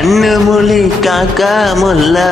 கண்ணு மொழி காக்கா முல்லா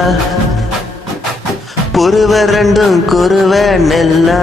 புருவ ரெண்டும் குருவ நெல்லா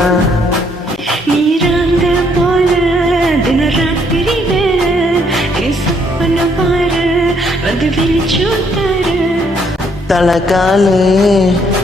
தலக்காலு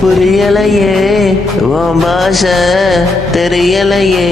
புரியலையே உன் பாஷை தெரியலையே.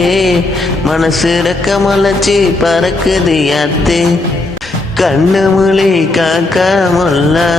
மனசு ரெக்க முளைச்சி பறக்குது யாத்து கண்ணு மொழி காக்கா முல்லா.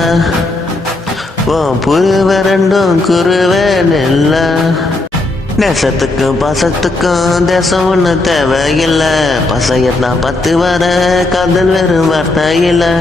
உன் புருவ ரெண்டும் குருவ நெல்லா. நேசத்துக்கும் பாசத்துக்கும் தேசம் ஒண்ணு தேவையில்லை. பசையத்தான் பத்து வர காதல் வெறும் வார்த்தை இல்லை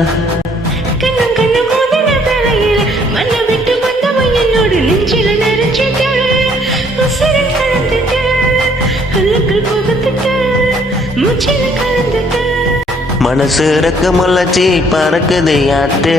மனசு ரெக்க முளைச்சி பறக்குது யாத்து.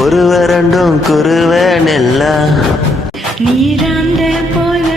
ஒருவ ரெண்டும் குருவ நெல்லா நீராந்த போல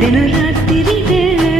தினராத்திரி வேலை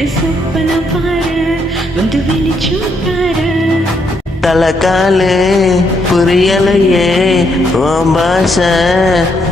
ஏசப்பன பாரு வந்து வெளிச்சம் தரு தலக்காலு புரியலையே பாஷை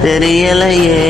தெரியலையே.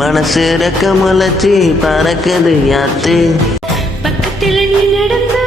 மனசு ரெக்க முளைச்சி பறக்குது யாத்து. பக்கத்துல நீ நடந்தா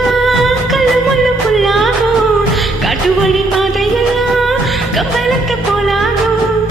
கல்லு முள்ளு புல்லாகும். காட்டு வழி பாதையெல்லாம் கம்பளத்தை போலாகும்.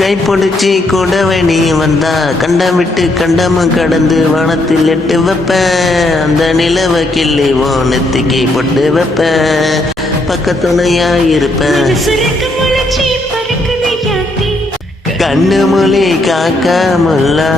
கைப்பிடிச்சி கூட நீ வந்தா கண்டம் விட்டு கண்டம கடந்து வானத்தில் எட்டு வைப்பேன் அந்த நிலவ கிள்ளி நெத்திக்கு பொட்டு வைப்பேன் பக்கத்துணையா இருப்பேன் கண்ணு மொழி காக்கா முல்லா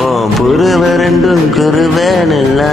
ஓ புருவ ரெண்டும் குருவனல்லா.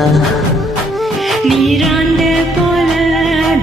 நீராந்த போல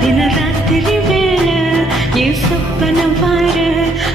தினராத்திரி வேலை ஏசப்பன பாரு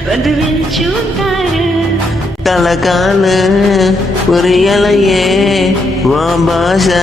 வந்து வெளிச்சம் தாரு தலகாலு புரியலையே உன் பாஷை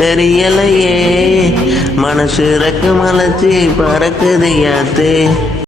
தெரியலையே மனசு ரெக்க மலைச்சி பறக்குது யாத்து.